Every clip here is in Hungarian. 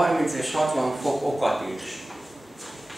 30 és 60 fok okat is.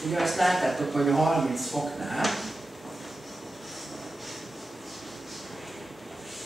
Ugye azt láttátok, hogy a 30 foknál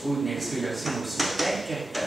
úgy néz ki, hogy a színusz volt 1 2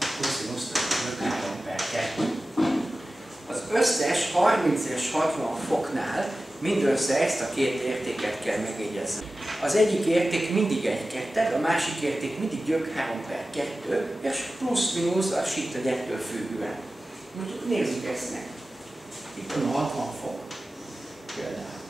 a koszinusz 3 per 2. Az összes 30 és 60 foknál mindössze ezt a két értéket kell megjegyezni. Az egyik érték mindig egy ketted, a másik érték mindig gyök 3 per 2, és plusz-minusz a síta ettől függően. Mondjuk nézzük ezt meg. Itt van a 60 fok. Például.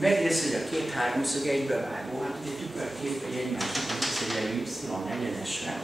Megnéz, hogy a két háromszög egybevágó, hát ugye tükörkép egy egymásnak visszajelő y egyenesre.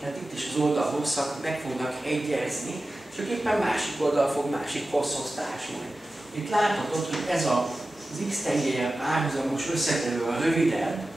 Tehát itt is az oldalhosszak meg fognak egyezni, csak éppen másik oldal fog másik hosszhoz társulni. Itt láthatod, hogy ez a, az x tengelyel párhuzamos összetevő a rövidebb,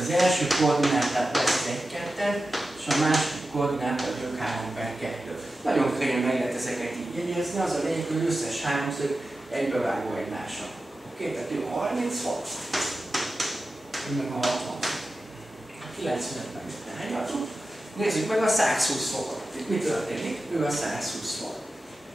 az első koordinátát lesz egy ketted, és a második koordinátát 3 per 2. Nagyon könnyen meg lehet ezeket így jegyezni, az a lényeg, hogy összes háromszög egybevágó egymással. Oké, okay? tehát ő 30 fok, ő meg a 60 fok. 95 meg itt Nézzük meg a 120 fokot. Itt mi történik? Ő a 120 fok.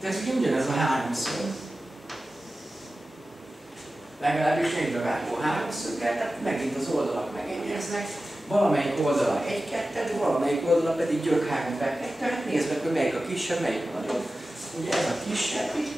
De ez ugyanez a háromszög. Legalábbis egybevágó háromszöggel, tehát oldalak megegyeznek. Valamelyik oldala egy ketted, valamelyik oldala pedig gyök 3 per 2. Hát nézd meg, hogy melyik a kisebb, melyik a nagyobb. Ugye ez a kisebbik,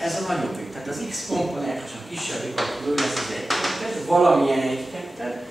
ez a nagyobbik. Tehát az x komponens a kisebbik, akkor lesz az egy ketted, valamilyen egy ketted,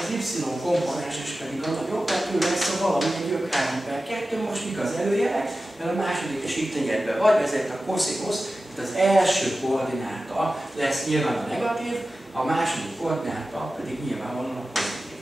az y komponens is pedig a nagyobb, tehát ő lesz a valamilyen gyök 3 per 2, most mik az előjelek, mert a második és itt egyedbe vagy, ezért a koszinusz, itt az első koordináta lesz nyilván a negatív, a második koordináta pedig nyilvánvalóan a pozitív.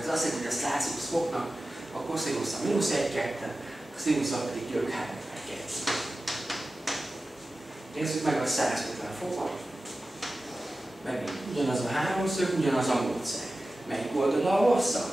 Ez azt jelenti, hogy a 120 foknak a koszinusz a mínusz 1 2, a színusza pedig gyök 3 per 2. Nézzük meg a 150 fokot megint ugyanaz a háromszög, ugyanaz a módszer. Melyik oldala a hosszabb?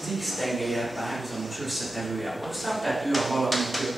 Az x tengelyel párhuzamos összetevője a hosszabb, tehát ő a valami kör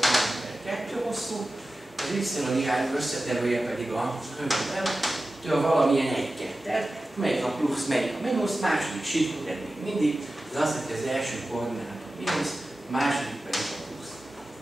2 hosszú, az y irányú összetevője pedig a rövidebb, a valamilyen egy kettet, melyik a plusz, melyik a mínusz, második síkot eddig mindig, az azt jelenti, az első koordinát a mínusz, a második pedig a plusz.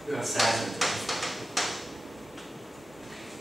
Ő a 150 fok.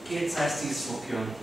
210 fok jön,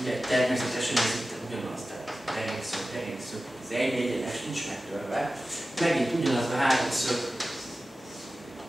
Ugye természetesen ez itt ugyanaz, tehát terényszög, terényszög, az egy egyenes nincs megtörve. Megint ugyanaz a háromszög,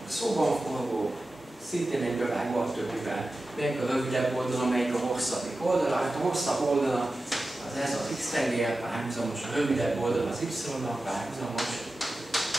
a szóban forgó, szintén egy bevágó a többivel. Melyik a rövidebb oldala, melyik a hosszabbik oldala. Hát a hosszabb oldala az ez az x tengelyel párhuzamos, a rövidebb oldala az y-nal párhuzamos.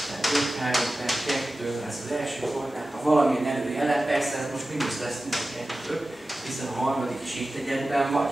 Tehát 5, 3 per 2, ez az első koordinát. Ha valamilyen előjele, persze ez most mínusz lesz 12, hiszen a harmadik itt egyetben vagy.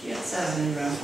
240.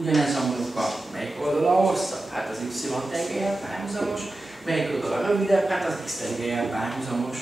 Ugyanez a munka, melyik oldala hosszabb? Hát az y tengelyel párhuzamos. Melyik oldala rövidebb? Hát az x tengelyel párhuzamos.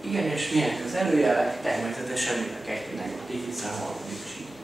Igen, és milyenek az előjelek? Természetesen mind a kettő negatív, hiszen a harmadik is így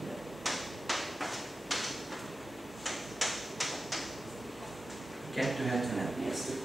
270-et néztük.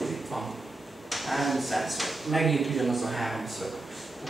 Itt van 300 Megint ugyanaz a háromszög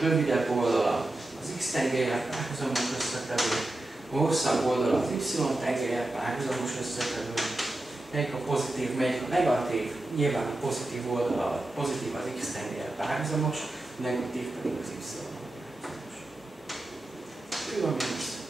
rövidebb oldala az x tengelyel párhuzamos összetevő, a hosszabb oldala az y tengelyel párhuzamos összetevő, melyik a pozitív, melyik a negatív, nyilván a pozitív oldala, pozitív az x tengelyel párhuzamos, negatív pedig az y. Ő a mínusz.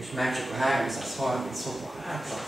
És már csak a 330 szoba hátra,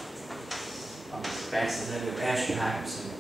ami persze az elő első háromszor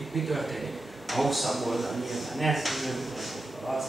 itt mi történik? A hosszabb oldal nyilván ez, a rövid oldal az.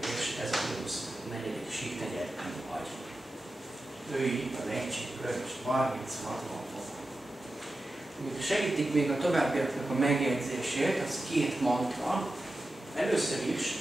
És ez a mínusz negyedik sík negyedben vagy. Ő itt az egység és 30-60 fok. Segítik még a továbbiaknak a megjegyzését, az két mantra. Először is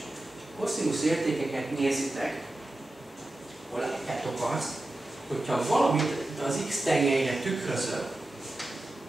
koszinusz értékeket nézitek, hol látjátok azt, hogyha valamit az x tengelyre tükrözök,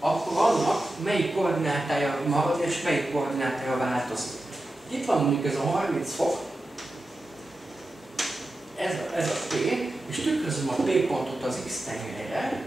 akkor annak melyik koordinátája marad és melyik koordinátája változik. Itt van mondjuk ez a 30 fok, ez a, ez a P, és tükrözöm a P pontot az x tengelyre,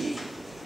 így,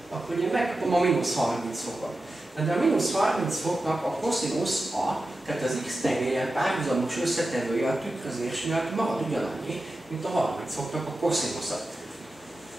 akkor ugye megkapom a mínusz 30 fokot. de a mínusz 30 foknak a koszinusz a, tehát az x tengelyel párhuzamos összetevője a tükrözés miatt marad ugyanannyi, mint a 30 foknak a koszínusza.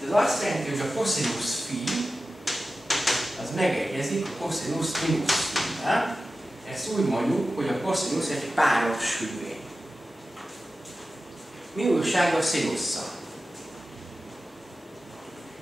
Ez azt jelenti, hogy a koszinusz phi az megegyezik a koszinusz mínusz phi Ezt úgy mondjuk, hogy a koszinusz egy páros függvény. Mi újság a színusszal?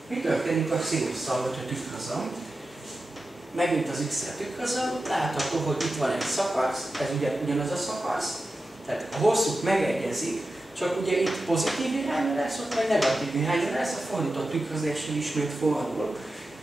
Mi történik a színusszal, hogyha tükrözöm? Megint az x-re tükrözöm, látható, hogy itt van egy szakasz, ez ugye ugyanaz a szakasz, tehát a hosszút megegyezik, csak ugye itt pozitív irányú lesz, ott vagy negatív irányú lesz, a fordított tükrözésnél ismét fordul.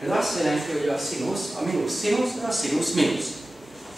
Ez azt jelenti, hogy a színusz, a mínusz színusz, a színusz mínusz.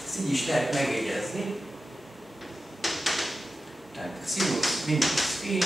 Ezt így is lehet megjegyezni. Tehát színusz mínusz fi,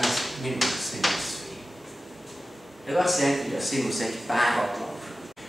ez mínusz színusz fi. Ez azt jelenti, hogy a színusz egy páratlan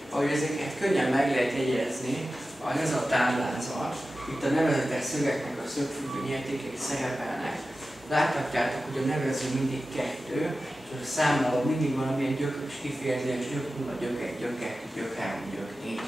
ahogy ezeket könnyen meg lehet jegyezni, ez a táblázat, itt a nevezetes szögeknek a szögfüggvény értékei szerepelnek, Láthatjátok, hogy a nevező mindig kettő, és a számláló mindig valamilyen gyökös kifejezés, gyök nulla, gyök egy, gyök kettő, gyök három, gyök négy.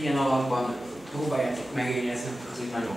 Ilyen alapban próbáljátok megérjezni, az itt nagyon